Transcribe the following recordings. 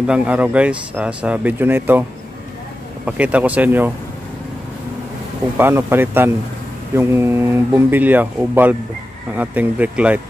magandang araw guys uh, sa video na ito. Papakita ko sa inyo kung paano palitan yung bumbilya o bulb ng ating brake light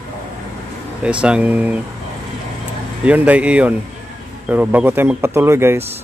sa isang Hyundai Ion pero bago tayo magpatuloy guys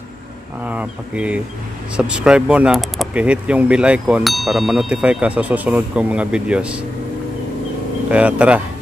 uh, paki subscribe mo na paki-hit yung bell icon para ma-notify ka sa susunod kong mga videos. Kaya tara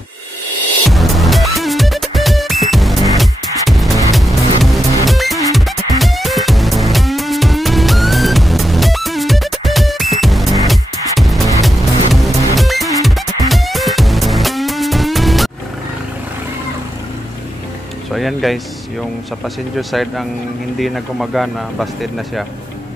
So ayan guys, yung sa passenger side ang hindi na gumagana, busted na siya.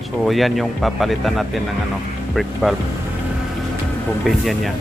So yan yung papalitan natin ng ano, brake valve. Bumbilya niya.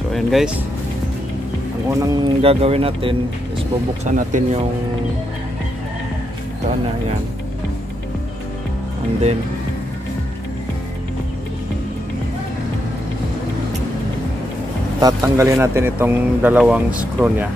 So ayan guys. Ang unang gagawin natin is bubuksan natin yung gana yan. And then tatanggalin natin itong dalawang screw niya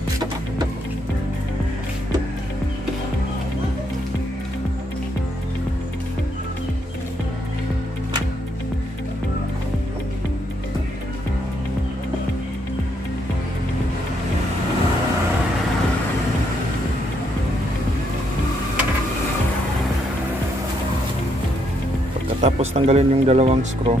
tapos tanggalin yung dalawang screw.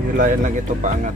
Hilayan lang ito paangat.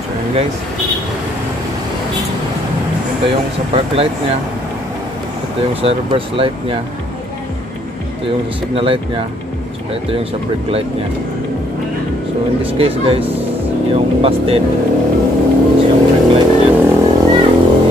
So yun guys. Ito yung sa park light nya ito yung sa reverse light nya ito yung sa signal light nya saka ito yung sa brake light nya so in this case guys yung busted yung light niya.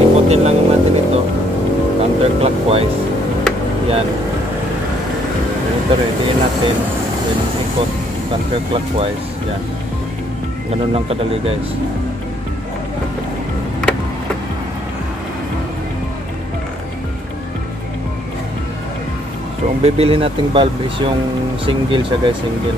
Ikutin lang natin ito. Counterclockwise. Yan. Ito rin. Tingin natin. Then ikot. Counterclockwise. Yan. Ganun lang kadali guys. So ang bibili nating bulb is yung single siya guys. Single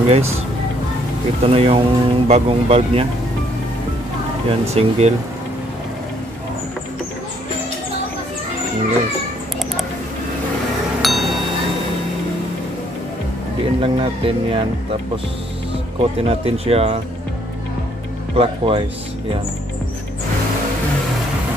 yan guys. Ito na yung bagong bulb niya. Yan single. Yan guys. Diin lang natin yan. Tapos kotin natin siya clockwise. Yan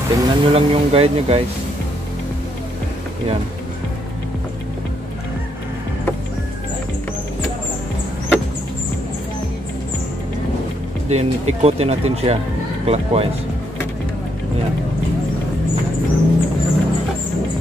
tingnan nyo lang yung guide nyo guys. Yan then ikotin natin siya clockwise. Yan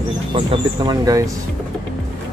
then pagkabit naman guys.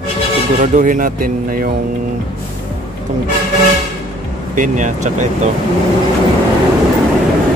Siguraduhin natin na yung itong pin niya tsaka ito.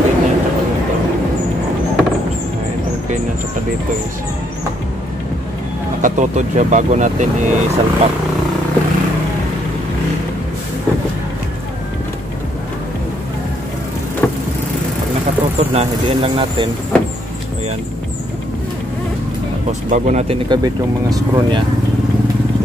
Pin niya tsaka dito. Ay, itong pin niya tsaka dito is nakatutod siya bago natin isalpak nakatutod na, hidiin lang natin. Ayan. Tapos bago natin ikabit yung mga screw nya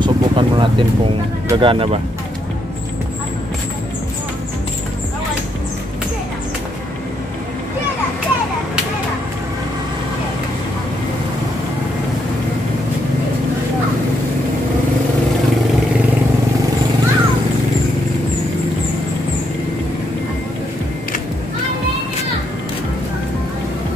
susubukan mo natin kung gagana ba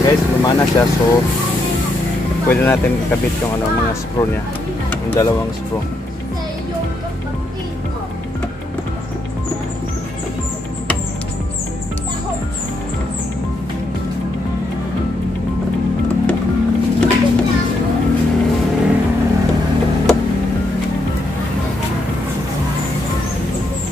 guys lumana siya so pwede natin ikabit yung ano, mga screw niya. Yung dalawang screw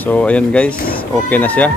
So ayan guys, okay na siya.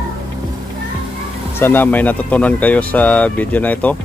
Sana may natutunan kayo sa video na ito.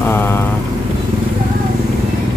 Ah,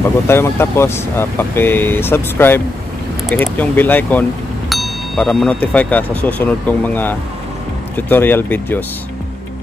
bago tayo magtapos, ah, paki-subscribe, hit yung bell icon para ma-notify ka sa susunod kong mga tutorial videos.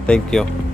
Thank you.